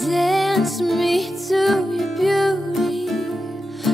Dance me to your beauty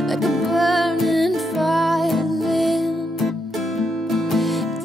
like a burning violin.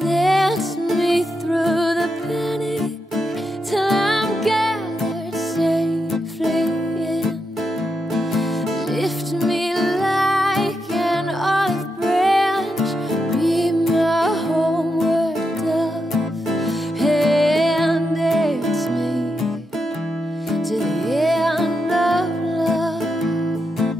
Dance me through the panic till I'm gathered safely in. Lift me.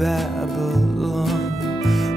Babylon.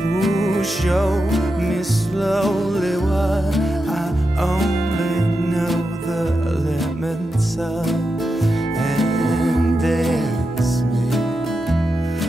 who show me slowly what I only know the limits of, and dance me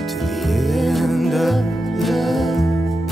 to the end of love.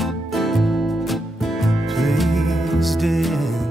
Please dance.